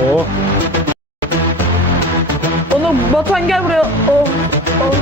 Oh. Oğlum Batuhan gel buraya. Oh. oh.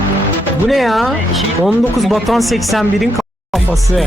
Bu ne ya? 19 Batuhan 81'in kafası.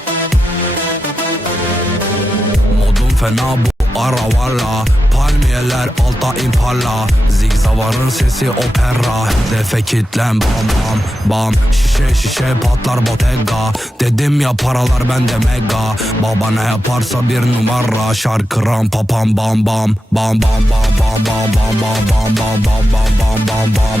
Modum fena bu ara valla Palmiyeler alta impala Zigzavarın sesi opera Hedefe kitlen bam bam bam Şişe şişe patlar bottega Dedim ya paralar bende mega Baba ne yaparsa bir numara Şarkı ram pa pam bam bam Bam bam bam bam bam bam bam bam bam bam bam bam bam bam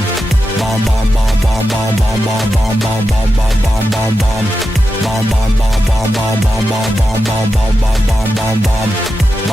Bam bam bam bam bam bam bam bam bam bam bam bam bam Bam bam bam bam bam bam bam bam bam bam bam bam bam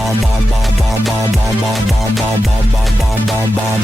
Bam bam bam bam bam bam bam bam bam bam bam bam bam bam.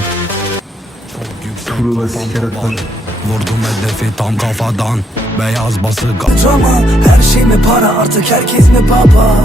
Vurdum hedefi tam kafadan Beyaz bası Drama her şey mi para artık herkes mi baba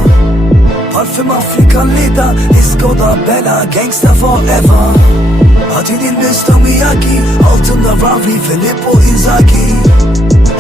Parfüm Afrikan Lida Diskoda bela gangsta forever Adinin Mr. Miyagi Altında Ravi Filippo Inzaghi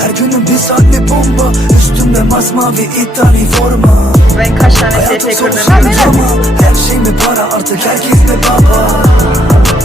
Her günün bir saatli bomba. Üstümde masmavi İtali forma. Ben kaç tane sonsuz kırdım. Her şey mi para? Artık herkes mi baba?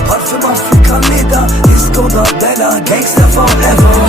Parfüm Afrikan Lida Diskoda bela gangsta forever.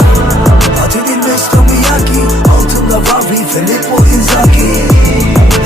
Adinin Mr. Miyagi Altında Ravi Filippo Inzaghi.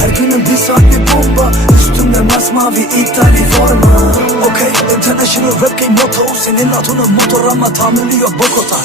Her günün bir saatli bomba. Üstümde masmavi İtali forma Okey international rap game motto Senin adının motor ama tahammülü yok Bogota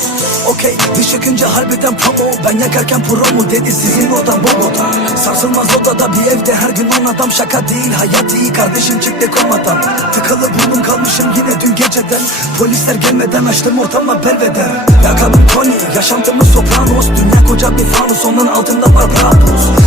Okey bir çıkınca harbiden promo Ben yakarken promo dedi sizin odan Bogota Sarsılmaz odada bir evde her gün on adam şaka değil Hayat iyi kardeşim çıktı komadan. Tıkalı burnum kalmışım yine dün geceden. Polisler gelmeden açtım ortama belveder Yakalım Tony yaşantımız sopranos Dünya koca bir fanus onun altında var Brabus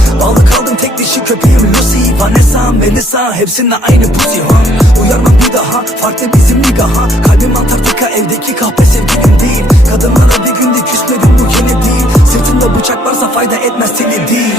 dişi köpeğim Lucy Vanessa, Melissa hepsinde aynı pussy ha. Uyarmam bir daha farklı bizim nigaha. Kalbim Antarktika evdeki kahpe sevgilim değil. Kadınlara bir günde küsmedim bu yeni değil. Sırtında bıçak varsa fayda etmez seni değil.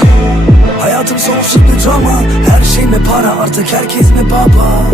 Hayatım sonsuz bir drama Her şey mi para? Artık herkes mi baba?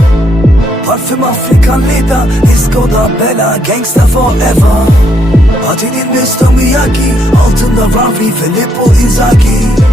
Parfüm Afrikan Lida Diskoda bela gangsta forever. Adinin Mr. Miyagi Altında Ravi Filippo Inzaghi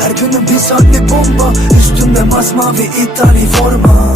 Her bir bomba Üstümde masmavi forma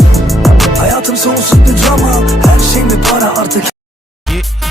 Hayatım sonsuz bir drama Her şey mi para artık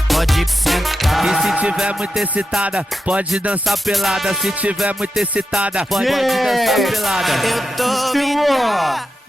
Pode sentar. E se tiver muito excitada, pode dançar pelada. Se tiver muito excitada, pode, pode dançar pelada. Eu tô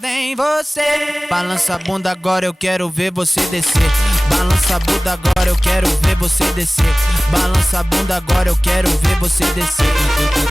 em você. Balança a bunda agora, eu quero ver você descer. Balança a bunda agora, eu quero ver você descer. Balança a bunda agora, eu quero ver você descer.